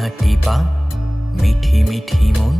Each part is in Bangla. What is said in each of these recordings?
হাঁটি পা, মিঠি মিঠি মন,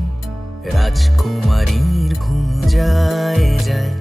রাজকুমারীর ঘুম যায় যায়।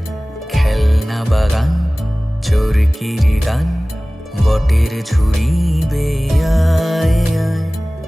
খেলনা বাগান, চোরকির গান, বটের ঝুড়ি বেয়ায়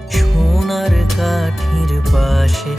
সোনার কাঠির পাশে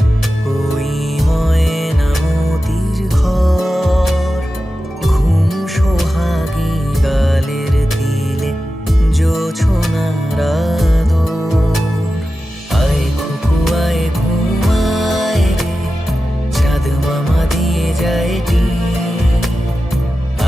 ওই ময়না মতির ঘর। ঘুম সোহাগী গালের তিলে জোছনারা মামা দিয়ে যায় টি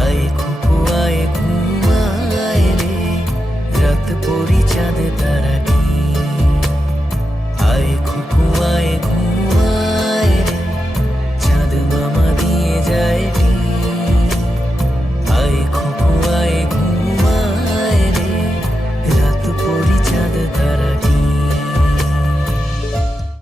আয় খুকু আয় ঘুমায় রে। রাত পরি চাঁদ তারা